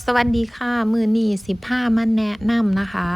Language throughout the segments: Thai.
สวัสดีค่ะ มือนี้สิผ้ามาแนะนำนะคะ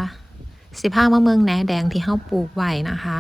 สิผ้ามาเมืองแหนแดงที่เฮาปลูกไว้นะคะ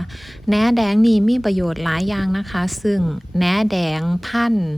แหนแดงนี่มีประโยชน์หลายอย่างนะคะ ซึ่งแหนแดงพันธุ์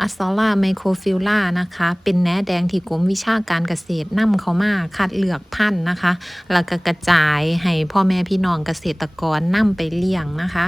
อัสซอล่าไมโครฟิลล่านะคะ เป็นแหนแดงที่กรมวิชาการเกษตรนำเขามาคัดเลือกพันธุ์นะคะ แล้วก็กระจายให้พ่อแม่พี่น้องเกษตรกรนำไปเลี้ยงนะคะ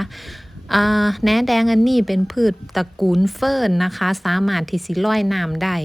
แหนแดงอันนี้เป็นพืชตระกูลเฟิร์นนะคะ สามารถที่สิลอยน้ำได้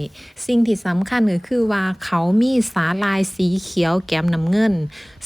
สิ่งที่สำคัญก็คือว่าเขามีสาลายสีเขียวแก้มน้ำเงิน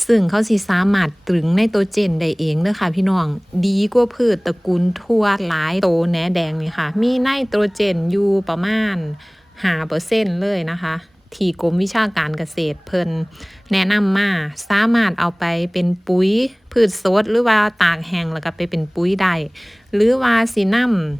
ซึ่งเขาสิสามารถตรึงไนโตรเจนได้เองเด้อค่ะพี่น้อง ดีกว่าพืชตระกูลทั่วหลายโตแหนแดงนี่ค่ะ มีไนโตรเจนอยู่ประมาณ5%เลยนะคะ ที่กรมวิชาการเกษตรเพิ่นแนะนำมาสามารถเอาไปเป็นปุ๋ยพืชสดหรือว่าตากแห้งแล้วก็ไปเป็นปุ๋ยได้หรือว่าสิน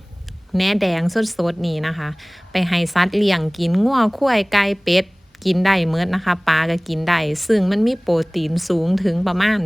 ำแหนแดงสดๆนี่นะคะ ไปให้สัตว์เลี้ยงกินงัวควายไก่เป็ดกินได้เมิดนะคะปลาก็กินได้ซึ่งมันมีโปรตีนสูงถึงประมาณ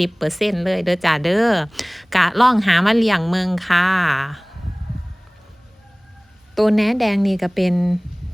30%เลยเด้อจ้าเด้อกะล่องหามาเลี้ยงเมืองค่ะ ตัวแหนแดงนี่ก็เป็น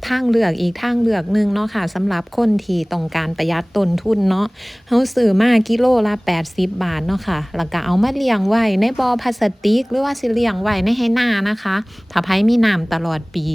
ทางเลือกอีกทางเลือกหนึ่งเนาะค่ะสำหรับคนที่ต้องการประหยัดต้นทุนเนาะเฮาซื้อมากิโลละ80 บาทเนาะค่ะแล้วก็เอามาเลี้ยงไว้ในบ่อพลาสติก หรือว่าสิเลี้ยงไว้ในไหนานะคะถ้าไผมีน้ำตลอดปี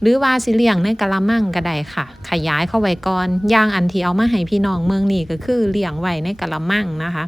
หรือว่าสิเลี้ยงในกะละมังก็ได้ค่ะ ขยายเข้าไว้ก่อนอย่างอันที่เอามาให้พี่น้องเมืองนี่ก็คือเลี้ยงไว้ในกะละมังนะคะ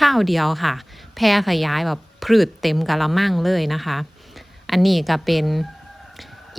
ข้าวเดียวค่ะ แพร่ขยายแบบพืชเต็มกะละมังเลยนะคะ อันนี้ก็เป็น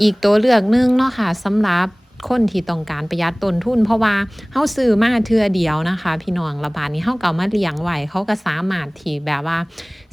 อีกตัวเลือกหนึงเนาะค่ะสำหรับคนที่ต้องการประหยัดต้นทุน เพราะว่าเฮาซื้อมาเทื่อเดียวนะคะ พี่น้องระบาดนี้เฮาเก็เอามาเลี้ยงไว้เขาก็สามารถที่แบบว่า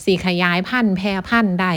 สีขยายพันธุ์แพร่พันธุ์ได้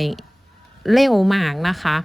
เร็วมากนะคะ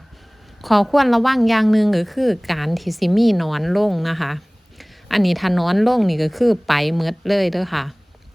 ขอควรระวังอย่างหนึ่งก็คือการที่ซิมีนอนลงนะคะ อันนี้ถ้านอนลงนี่ก็คือไปเมดเลยเด้อค่ะ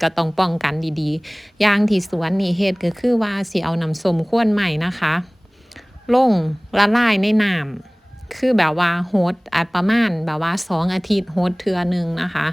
ก็ต้องป้องกันดีๆ อย่างที่สวนนี่เฮ็ดก็คือว่าสิเอาน้ำส้มข้วนใหม่นะคะ ลงละลายในน้ำคือแบบว่าโฮดอาจประมาณแบบว่าสองอาทิตย์โฮดเทือหนึ่งนะคะ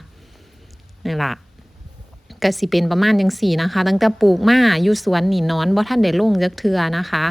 นี่ละก็สิเป็นประมาณจังสี่นะคะ ตั้งแต่ปลูกมาอยู่สวนนี่นอนบ่ท่านได้ลงจักเทือนะคะ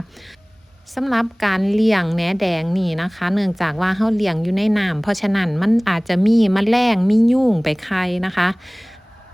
สำหรับการเลี้ยงแหนแดงนี่นะคะ เนื่องจากว่าเฮาเลี้ยงอยู่ในน้ำเพราะฉะนั้นมันอาจจะมีมแมลงมียุ่งไปไข่นะคะ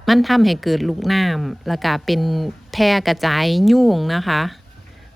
มันทำให้เกิดลูกน้ำแล้วก็เป็นแพร่กระจายยุ่งนะคะ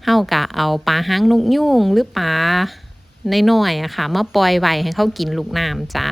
เฮากะเอาปลาหางนกยุ่งหรือปลาในน้อยๆอะค่ะมาปล่อยไว้ให้เขากินลูกน้ำจ้า